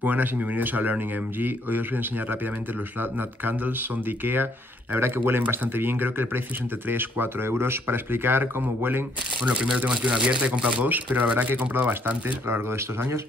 Buenas y bienvenidos a Learning MG. Hoy os voy a enseñar rápidamente los Nut Candles, son de Ikea. La verdad que huelen bastante bien, creo que el precio es entre 3 y 4 euros. Para explicar cómo huelen, bueno, primero tengo aquí una abierta, he comprado dos, pero la verdad que he comprado bastantes a lo largo de estos años.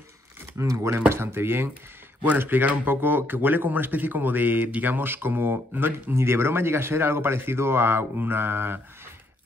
Mm, huelen bastante bien. Bueno, explicar un poco que huele como una especie como de, digamos, como, no, ni de broma llega a ser algo parecido a una,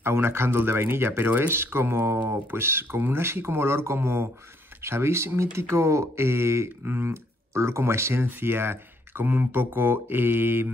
a una candle de vainilla, pero es como, pues, como un así como olor como ¿Sabéis mítico eh, mm, olor como esencia, como un poco, eh,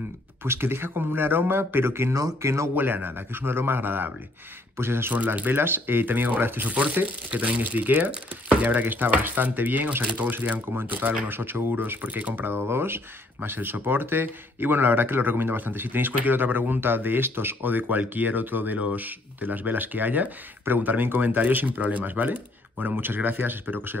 pues que deja como un aroma, pero que no, que no huele a nada, que es un aroma agradable? Pues esas son las velas. Eh, también he comprado este soporte, que también es de Ikea, y ahora que está bastante bien, o sea que todos serían como en total unos 8 euros porque he comprado dos, más el soporte. Y bueno, la verdad que lo recomiendo bastante. Si tenéis cualquier otra pregunta de estos o de cualquier otro de, los, de las velas que haya, preguntarme en comentarios sin problemas, ¿vale? Bueno, muchas gracias, espero que os haya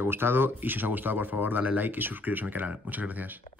gustado y si os ha gustado por favor dale like y suscribiros a mi canal. Muchas gracias.